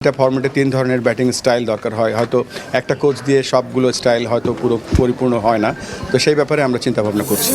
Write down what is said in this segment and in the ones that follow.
একটা ফর্মেটে তিন ধরনের ব্যাটিং স্টাইল দরকার হয়। হয়তো একটা কোচ দিয়ে সবগুলো স্টাইল হয়তো পুরো পরিপূর্ণ হয় না। তো সেই ব্যাপারে আমরা চিন্তা ভাবনা করছি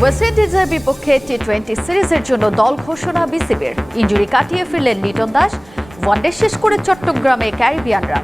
ওয়েস্ট ইন্ডিজের বিপক্ষে টি টোয়েন্টি সিরিজের জন্য দল ঘোষণা বিসিবির। ইঞ্জুরি কাটিয়ে ফিরলেন লিটন দাস। ওয়ানডে শেষ করে চট্টগ্রামে ক্যারিবিয়ানরা।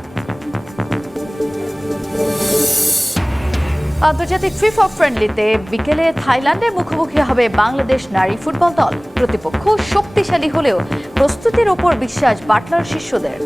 আন্তর্জাতিক ফিফা ফ্রেন্ডলিতে বিকেলে থাইল্যান্ডের মুখোমুখি হবে বাংলাদেশ নারী ফুটবল দল। প্রতিপক্ষ শক্তিশালী হলেও প্রস্তুতির ওপর বিশ্বাস বাটলার শিষ্যদের।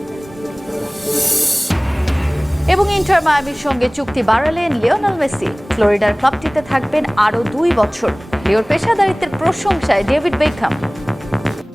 এবং ইন্টার মায়ামির সঙ্গে চুক্তি বাড়ালেন লিওনাল মেসি। ফ্লোরিডার ক্লাবটিতে থাকবেন আরও দুই বছর। লিওর পেশাদারিত্বের প্রশংসায় ডেভিড বেকহাম।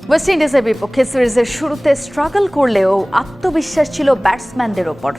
ওয়েস্ট ইন্ডিজের বিপক্ষে সিরিজের শুরুতে স্ট্রাগল করলেও আত্মবিশ্বাস ছিল ব্যাটসম্যানদের ওপর।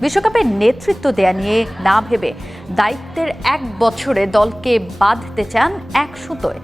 বিশ্বকাপে নেতৃত্ব দেয়া নিয়ে না ভেবে দায়িত্বের এক বছরে দলকে বাঁধতে চান এক সুতোয়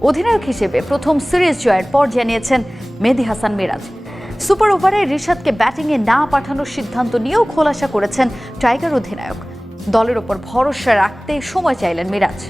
অধিনায়ক হিসেবে প্রথম সিরিজ জয়ের পর জানিয়েছেন মেহেদি হাসান মিরাজ। সুপার ওভারে রিশাদকে ব্যাটিংয়ে না পাঠানোর সিদ্ধান্ত নিয়েও খোলাসা করেছেন টাইগার অধিনায়ক। দলের ওপর ভরসা রাখতে সময় চাইলেন মিরাজ।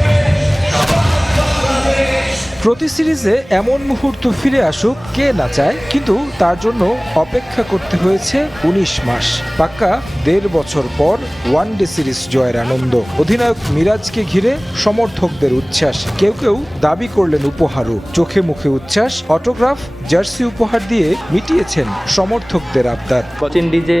প্রতি সিরিজে এমন মুহূর্ত ফিরে আসুক, কে না চায়, কিন্তু তার জন্য অপেক্ষা করতে হয়েছে উনিশ মাস। পাক্কা দেড় বছর পর ওয়ান ডে সিরিজ জয়ের আনন্দ। অধিনায়ক মিরাজকে ঘিরে সমর্থকদের উচ্ছ্বাস। কেউ কেউ দাবি করলেন উপহারও। চোখে মুখে উচ্ছ্বাস, অটোগ্রাফ, জার্সি উপহার দিয়ে মিটিয়েছেন সমর্থকদের আবদার। ইন্ডিজে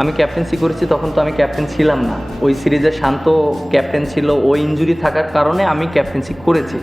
আমি ক্যাপ্টেন্সি করেছি, তখন তো আমি ক্যাপ্টেন ছিলাম না। ওই সিরিজে শান্ত ক্যাপ্টেন ছিল। ওই ইঞ্জুরি থাকার কারণে আমি ক্যাপ্টেন্সি করেছি।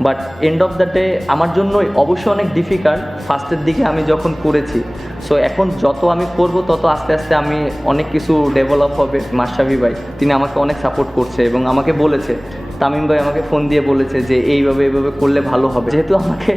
But end of the day আমার জন্য অবশ্যই অনেক ডিফিকাল্ট ফার্স্টের দিকে আমি যখন করেছি। সো এখন যত আমি করব, তত আস্তে আস্তে আমি অনেক কিছু ডেভেলপ হবে মাসাবি ভাই। তিনি আমাকে অনেক সাপোর্ট করছে এবং আমাকে বলেছে। তামিম ভাই আমাকে ফোন দিয়ে বলেছে যে এইভাবে এইভাবে করলে ভালো হবে। যেহেতু আমাকে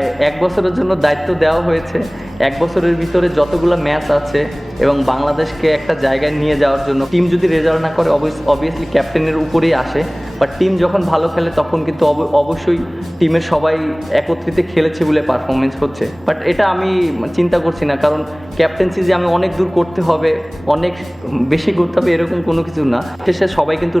এক বছরের জন্য দায়িত্ব দেওয়া হয়েছে, এক বছরের ভিতরে যতগুলো ম্যাচ আছে এবং বাংলাদেশকে একটা জায়গায় নিয়ে যাওয়ার জন্য টিম যদি রেজাল্ট না করে অবভিয়াসলি ক্যাপ্টেনের উপরেই আসে। বাট টিম যখন ভালো খেলে, তখন কিন্তু অব- অবশ্যই টিমের সবাই একত্রিত খেলেছে বলে পারফরমেন্স হচ্ছে। বাট এটা আমি চিন্তা করছি না, কারণ ক্যাপ্টেন্সি যে আমি অনেক দূর করতে হবে, অনেক বেশি করতে হবে, এরকম কোনো কিছু না। শেষে সবাই কিন্তু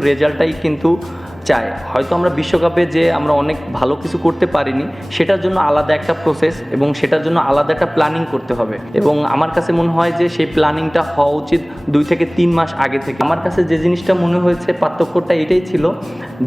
রেজাল্টটাই কিন্তু চায় হয়তো আমরা বিশ্বকাপে যে আমরা অনেক ভালো কিছু করতে পারিনি, সেটার জন্য আলাদা একটা প্রসেস এবং সেটার জন্য আলাদা একটা প্ল্যানিং করতে হবে। এবং আমার কাছে মনে হয় যে সেই প্ল্যানিংটা হওয়া উচিত দুই থেকে তিন মাস আগে থেকে। আমার কাছে যে জিনিসটা মনে হয়েছে, পার্থক্যটা এটাই ছিল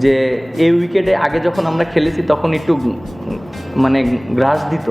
যে এই উইকেটে আগে যখন আমরা খেলেছি, তখন একটু মানে গ্রাস দিত।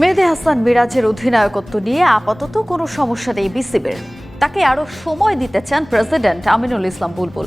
মেহেদি হাসান মিরাজের অধিনায়কত্ব নিয়ে আপাতত কোনো সমস্যা নেই বিসিবির। তাকে আরও সময় দিতে চান প্রেসিডেন্ট আমিনুল ইসলাম বুলবুল।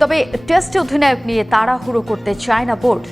তবে টেস্ট অধিনায়ক নিয়ে তাড়াহুড়ো করতে চায় না বোর্ড।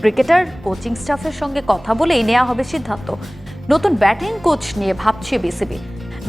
ক্রিকেটার, কোচিং স্টাফের সঙ্গে কথা বলেই নেওয়া হবে সিদ্ধান্ত। নতুন ব্যাটিং কোচ নিয়ে ভাবছে বিসিবি।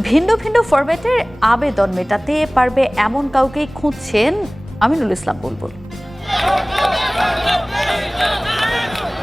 ভিন্ন ভিন্ন ফরম্যাটের আবেদন মেটাতে পারবে এমন কাউকেই খুঁজছেন আমিনুল ইসলাম বুলবুল।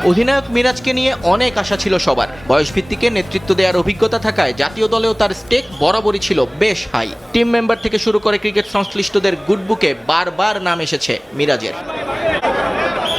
অধিনায়ক মিরাজকে নিয়ে অনেক আশা ছিল সবার। বয়সভিত্তিকে নেতৃত্ব দেওয়ার অভিজ্ঞতা থাকায় জাতীয় দলেও তার স্টেক বরাবরই ছিল বেশ হাই। টিম মেম্বার থেকে শুরু করে ক্রিকেট সংশ্লিষ্টদের গুডবুকে বারবার নাম এসেছে মিরাজের।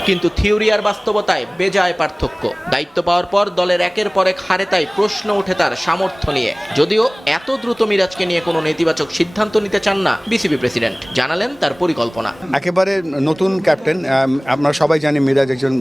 কিন্তু থিওরি আর বাস্তবতায় বেজায় পার্থক্য। দায়িত্ব পাওয়ার পর দলের একের পর এক হারে তাই প্রশ্ন ওঠে তার সামর্থ্য নিয়ে। যদিও এত দ্রুত মিরাজকে নিয়ে কোনো নেতিবাচক সিদ্ধান্ত নিতে চান না বিসিবি প্রেসিডেন্ট। জানালেন তার পরিকল্পনা। একেবারে নতুন ক্যাপ্টেন আম, আমরা সবাই জানি মিরাজ একজন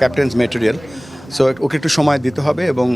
ক্যাপ্টেন্স মেটেরিয়াল। সো ওকে একটু সময় দিতে হবে এবং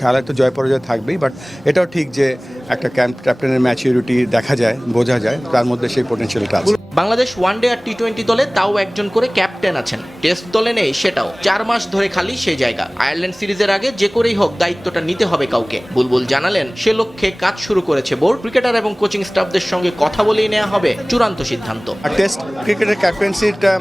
খেলায় তো জয় পরাজয় থাকবেই বাট এটাও ঠিক যে একটা ক্যাম্প ক্যাপ্টেনের ম্যাচিউরিটি দেখা যায় বোঝা যায় তার মধ্যে সেই পোটেনশিয়ালটা আছে। বাংলাদেশ ওয়ানডে আর টি টোয়েন্টি দলে তাও একজন করে ক্যাপ্টেন আছেন। টেস্ট দলে নেই সেটাও। চার মাস ধরে খালি সেই জায়গা। আয়ারল্যান্ড সিরিজের আগে যে করেই হোক দায়িত্বটা নিতে হবে কাউকে। বুলবুল জানালেন, সে লক্ষ্যে কাজ শুরু করেছে বোর্ড। ক্রিকেটার এবং কোচিং স্টাফদের সঙ্গে কথা বলেই নেওয়া হবে চূড়ান্ত সিদ্ধান্ত। টেস্ট ক্রিকেটের ক্যাপ্টেন্সিটা,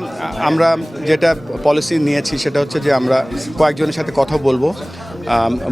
আমরা যেটা পলিসি নিয়েছি সেটা হচ্ছে যে আমরা কয়েকজনের সাথে কথা বলব।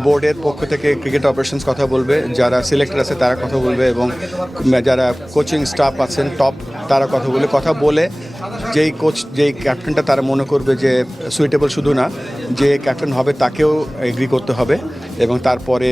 বোর্ডের পক্ষ থেকে ক্রিকেট অপারেশনস কথা বলবে। যারা সিলেক্টর আছে তারা কথা বলবে এবং যারা কোচিং স্টাফ আছেন টপ তারা কথা বলে কথা বলে যেই কোচ যেই ক্যাপ্টেনটা তারা মনে করবে যে সুইটেবল শুধু না, যে ক্যাপ্টেন হবে তাকেও এগ্রি করতে হবে। এবং তারপরে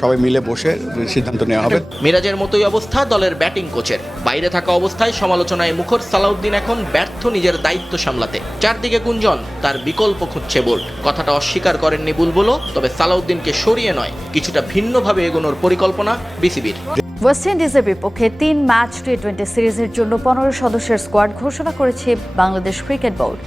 সবাই মিলে বসে সিদ্ধান্ত নেওয়া হবে। মিরাজের মতোই অবস্থা দলের ব্যাটিং কোচের। বাইরে থাকা অবস্থায় সমালোচনায় মুখর সালাউদ্দিন এখন ব্যর্থ নিজের দায়িত্ব সামলাতে। চারদিকে গুঞ্জন তার বিকল্প খুঁজছে বোর্ড। কথাটা অস্বীকার করেননি বুলবুলও তবে সালাউদ্দিনকে সরিয়ে নয়। কিছুটা ভিন্নভাবে এগোনোর পরিকল্পনা বিসিবির। ওয়েস্ট ইন্ডিজের বিপক্ষে তিন ম্যাচ টি টোয়েন্টি সিরিজের জন্য পনেরো সদস্যের স্কোয়াড ঘোষণা করেছে বাংলাদেশ ক্রিকেট বোর্ড।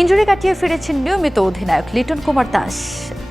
ইঞ্জুরি কাটিয়ে ফিরেছেন নিয়মিত অধিনায়ক লিটন কুমার দাস।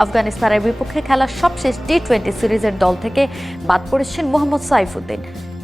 আফগানিস্তানের বিপক্ষে খেলা সবশেষ টি টোয়েন্টি সিরিজের দল থেকে বাদ পড়েছেন মোহাম্মদ সাইফুদ্দিন।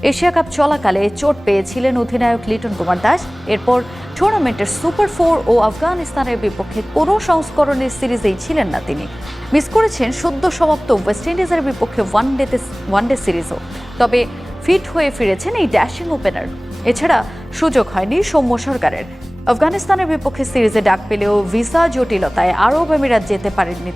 এশিয়া কাপ চলাকালে চোট পেয়েছিলেন অধিনায়ক লিটন কুমার দাস। এরপর টুর্নামেন্টের সুপার ফোর ও আফগানিস্তানের বিপক্ষে কোনো সংস্করণের সিরিজেই ছিলেন না তিনি। মিস করেছেন সদ্য সমাপ্ত ওয়েস্ট ইন্ডিজের বিপক্ষে ওয়ান ডেতে ওয়ানডে সিরিজও। তবে ফিট হয়ে ফিরেছেন এই ড্যাশিং ওপেনার। এছাড়া সুযোগ হয়নি সৌম্য সরকারের। আফগানিস্তানের বিপক্ষে সিরিজে ডাক পেলেও ভিসা জটিলতায় আরব আমিরাত যেতে পারেননি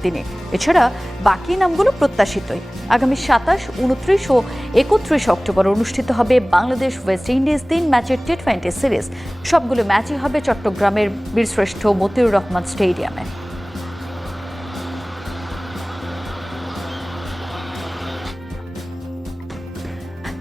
তিনি। এছাড়া বাকি নামগুলো প্রত্যাশিতই। আগামী সাতাশ, উনত্রিশ ও একত্রিশ অক্টোবর অনুষ্ঠিত হবে বাংলাদেশ ওয়েস্ট ইন্ডিজ তিন ম্যাচের টি টোয়েন্টি সিরিজ। সবগুলো ম্যাচই হবে চট্টগ্রামের বীরশ্রেষ্ঠ মতিউর রহমান স্টেডিয়ামে।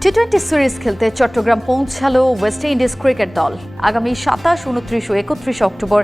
টি টোয়েন্টি সিরিজ খেলতে চট্টগ্রাম পৌঁছালো ওয়েস্ট ইন্ডিজ ক্রিকেট দল। আগামী সাতাশ, উনত্রিশ ও একত্রিশ অক্টোবর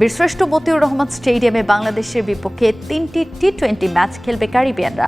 বীরশ্রেষ্ঠ মতিউর রহমান স্টেডিয়ামে বাংলাদেশের বিপক্ষে তিনটি টি টোয়েন্টি ম্যাচ খেলবে ক্যারিবিয়ানরা।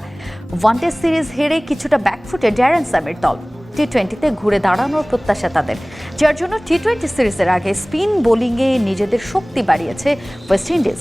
ওয়ানডে সিরিজ হেরে কিছুটা ব্যাকফুটে ড্যারেন সামির দল। টি টোয়েন্টিতে ঘুরে দাঁড়ানোর প্রত্যাশা তাদের। যার জন্য টি টোয়েন্টি সিরিজের আগে স্পিন বোলিংয়ে নিজেদের শক্তি বাড়িয়েছে ওয়েস্ট ইন্ডিজ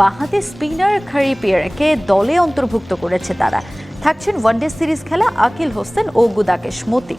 বাঁহাতে স্পিনার খারি পিয়ারকে দলে অন্তর্ভুক্ত করেছে তারা। থাকছেন ওয়ানডে সিরিজ খেলা আকিল হোসেন ও গুদাকেশ মতি।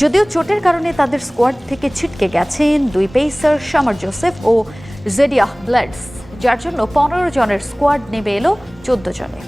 যদিও চোটের কারণে তাদের স্কোয়াড থেকে ছিটকে গেছেন দুই পেসার শামার জোসেফ ও জেডিয়াহ ব্লাডস, যার জন্য পনেরো জনের স্কোয়াড নেমে এলো চোদ্দ জনে।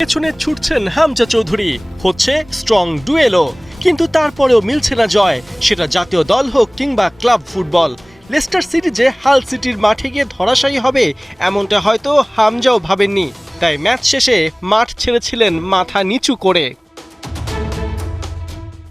পেছনে ছুটছেন হামজা চৌধুরী। হচ্ছে স্ট্রং ডুয়েলো কিন্তু তারপরেও মিলছে না জয়। সেটা জাতীয় দল হোক কিংবা ক্লাব ফুটবল লেস্টার সিরিজে হাল সিটির মাঠে গিয়ে ধরাশায়ী হবে, এমনটা হয়তো হামজাও ভাবেননি। তাই ম্যাচ শেষে মাঠ ছেড়েছিলেন মাথা নিচু করে।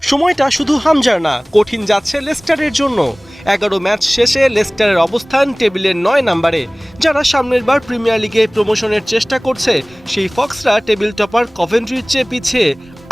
সময়টা শুধু হামজার না, কঠিন যাচ্ছে লেস্টারের জন্য। এগারো ম্যাচ শেষে লেস্টারের অবস্থান টেবিলের নয় নাম্বারে, যারা সামনের বার প্রিমিয়ার লিগে প্রমোশনের চেষ্টা করছে, সেই ফক্সরা টেবিল টপার কভেন্ট্রির চেয়ে পিছিয়ে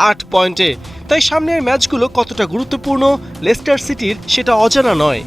আট পয়েন্টে। তাই সামনের ম্যাচগুলো কতটা গুরুত্বপূর্ণ লেস্টার সিটির সেটা অজানা নয়।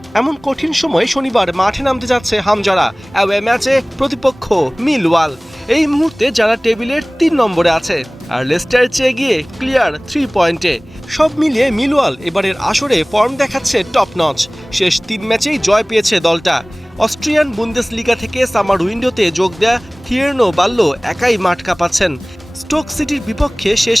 এমন কঠিন সময় শনিবার মাঠে নামতে যাচ্ছে হামজারা। অ্যাওয়ে ম্যাচে প্রতিপক্ষ মিলওয়াল। এই মুহূর্তে যারা টেবিলের তিন নম্বরে আছে, আর লেস্টার চেয়ে গিয়ে ক্লিয়ার থ্রি পয়েন্টে। সব মিলিয়ে মিলওয়াল এবারের আসরে ফর্ম দেখাচ্ছে টপ নচ শেষ তিন ম্যাচেই জয় পেয়েছে দলটা। অস্ট্রিয়ান বুন্দেস লিগা থেকে সামার উইন্ডোতে যোগ দেয়া থিয়ের্নো বাল্য একাই মাঠ কাঁপাচ্ছেন। স্টোক সিটির বিপক্ষে শেষ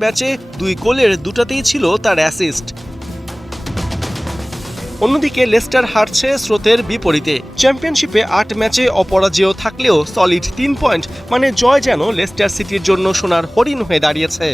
ম্যাচে দুই গোলের দুটাতেই ছিল তার অ্যাসিস্ট। অন্যদিকে লেস্টার হারছে স্রোতের বিপরীতে। চ্যাম্পিয়নশিপে আট ম্যাচে অপরাজেয় থাকলেও সলিড তিন পয়েন্ট মানে জয় যেন লেস্টার সিটির জন্য সোনার হরিণ হয়ে দাঁড়িয়েছে।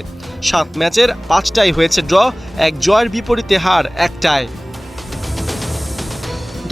সাত ম্যাচের পাঁচটাই হয়েছে ড্র, এক জয়ের বিপরীতে হার একটায়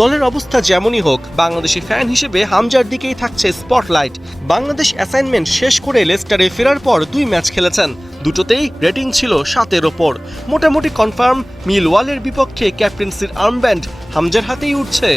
দলের অবস্থা যেমনই হোক, বাংলাদেশি ফ্যান হিসেবে হামজার দিকেই থাকছে স্পটলাইট বাংলাদেশ অ্যাসাইনমেন্ট শেষ করে লেস্টারে ফেরার পর দুই ম্যাচ খেলেছেন। দুটোতেই রেটিং ছিল সাতের ওপর। মোটামুটি কনফার্ম মিল ওয়ালের বিপক্ষে ক্যাপ্টেন্সির আর্মব্যান্ড হামজার হাতেই উঠছে।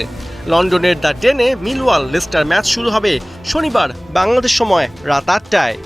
লন্ডনের দ্য ডেনে মিলওয়াল লেস্টার ম্যাচ শুরু হবে শনিবার বাংলাদেশ সময় রাত আটটায়।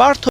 পার্থ